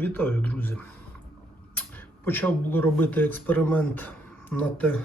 Вітаю, друзі. Почав було робити експеримент на те,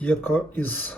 яка із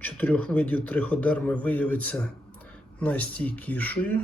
чотирьох видів триходерми виявиться найстійкішою.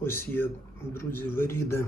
Ось є, друзі, веріди,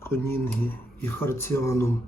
конінги і харціанум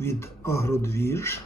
від Агродвіж.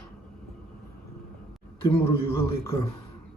Тимурові велика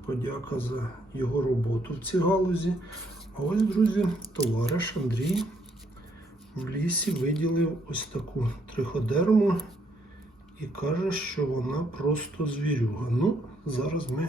подяка за його роботу в цій галузі. А ось, друзі, товариш Андрій в лісі виділив ось таку триходерму і каже, що вона просто звірюга. Ну, зараз ми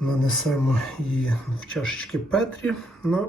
нанесемо її в чашечки Петрі на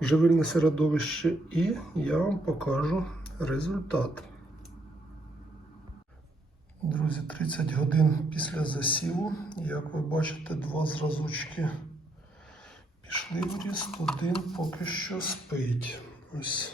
живильне середовище, і я вам покажу результат. Друзі, 30 годин після засіву, як ви бачите, два зразочки ріст, один поки що спить. Ось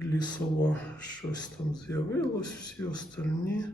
лісова щось там з'явилось, всі остальні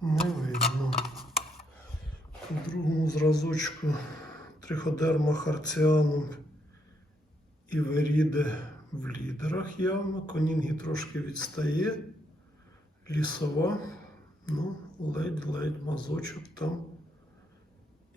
не видно. У другому зразочку триходерма харціанум і веріде в лідерах явно. Конінгі трошки відстає. Лісова, ну, ледь-ледь мазочок там.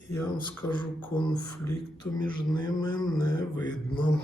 Я вам скажу, конфлікту між ними не видно.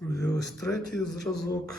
Друзі, ось третій зразок.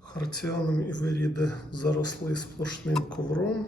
Харціаном і Веріде заросли сплошним ковром,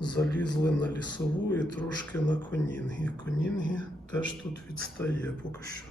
залізли на лісову і трошки на конінги. Конінги теж тут відстає поки що.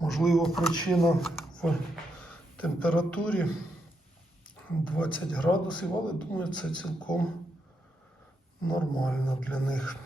Можливо, причина в температурі 20 градусів, але думаю, це цілком нормально для них.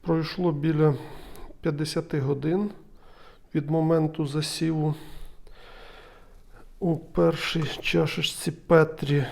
Пройшло біля 50 годин від моменту засіву. У першій чашечці Петрі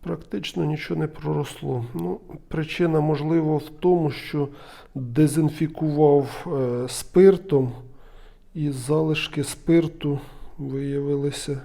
практично нічого не проросло. Ну, причина, можливо, в тому, що дезінфікував е, спиртом, і залишки спирту виявилися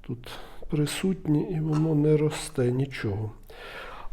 тут присутні, і воно не росте нічого.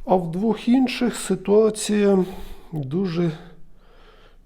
А в двох інших ситуація дуже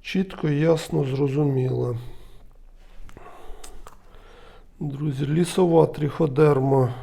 чітко і ясно зрозуміла. Друзі, лісова триходерма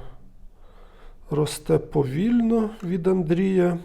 росте повільно від Андрія.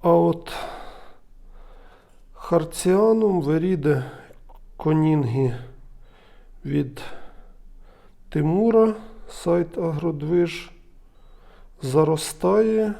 А от харціанум веріде конінги від Тимура, сайт Агродвиж, заростає.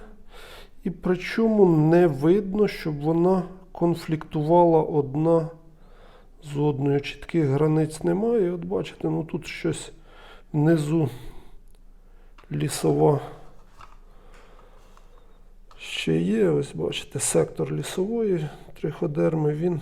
І причому не видно, щоб вона конфліктувала одна з одною. Чітких границь немає. От бачите, ну тут щось внизу лісова ще є. Ось бачите, сектор лісової триходерми він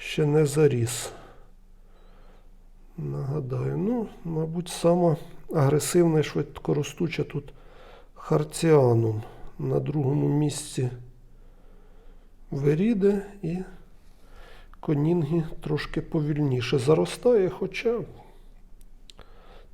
ще не заріс. Нагадаю, ну, мабуть, сама агресивна і швидкоростуча тут харціанум. На другому місці Веріде і конінги трошки повільніше заростає, хоча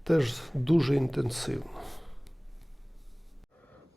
теж дуже інтенсивно.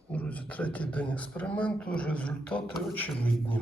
Друзі, третій день експерименту. Результати очевидні.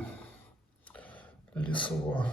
Лісова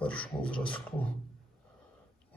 першому зразку.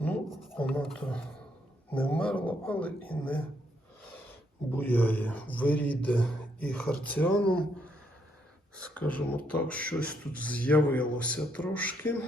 Ну, вона то не вмерла, але і не буяє. Виріде і харціаном. Скажімо так, щось тут з'явилося трошки.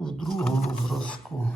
В другому зразку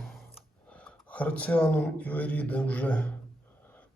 харціаном і верідем вже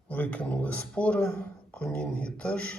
викинули спори, конінги теж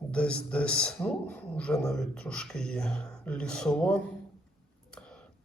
десь десь, ну, вже навіть трошки є лісова.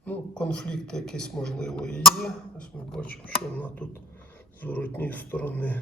Ну, конфлікт якийсь можливо і є. Ось ми бачимо, що вона тут з воротньої сторони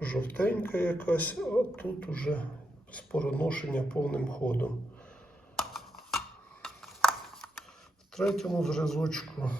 жовтенька якась, а тут уже спороношення повним ходом. В третьому зразочку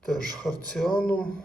теж харціаном.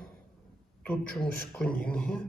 Тут чомусь конінги.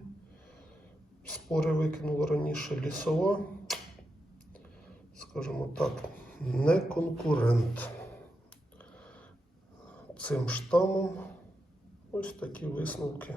Спори викинула раніше лісова. Скажімо так, не конкурент цим штамом. Ось такі висновки.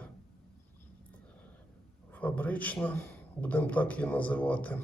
Фабрична. Будемо так її називати.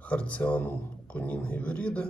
Харціанум кунінгівіріди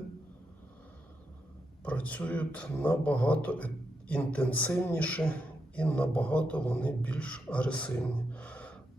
працюють набагато інтенсивніше і набагато вони більш агресивні.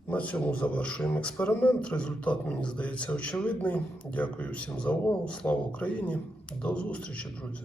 На цьому завершуємо експеримент. Результат, мені здається, очевидний. Дякую всім за увагу. Слава Україні! До зустрічі, друзі!